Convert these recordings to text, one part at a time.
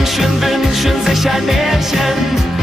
Menschen wünschen sich ein Märchen,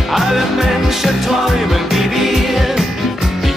alle Menschen träumen wie wir.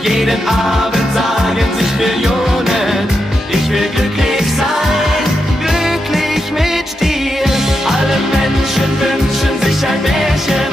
Jeden Abend sagen sich Millionen, ich will glücklich sein, glücklich mit dir. Alle Menschen wünschen sich ein Märchen,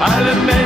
alle Menschen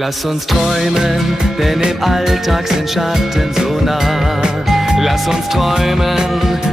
Lass uns träumen, denn im Alltag sind Schatten so nah. Lass uns träumen,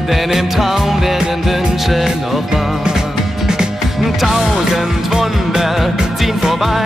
denn im Traum werden Wünsche noch wahr. Tausend Wunder ziehen vorbei,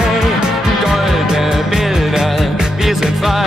goldene Bilder, wir sind frei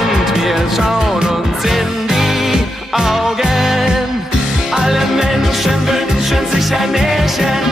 und wir schauen uns in die Augen. Alle Menschen wünschen sich ein Märchen,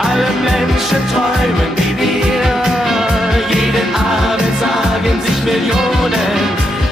alle Menschen träumen Millionen,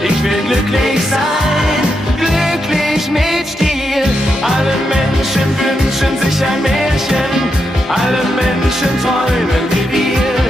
ich will glücklich sein, glücklich mit dir. Alle Menschen wünschen sich ein Märchen, alle Menschen träumen wie wir.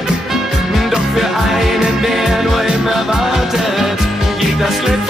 Doch für einen, der nur immer wartet, geht das Glück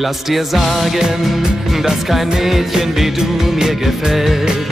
Lass dir sagen, dass kein Mädchen wie du mir gefällt.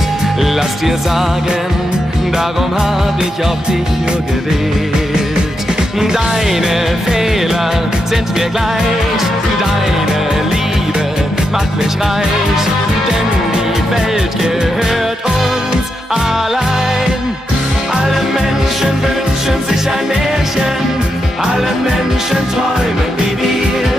Lass dir sagen, darum hab ich auch dich nur gewählt. Deine Fehler sind mir gleich, deine Liebe macht mich reich,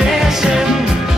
Märchen.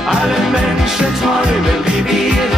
Alle Menschen träumen wie wir.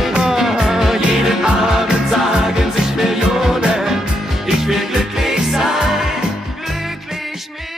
Jeden Abend sagen sich Millionen, ich will glücklich sein, glücklich mit.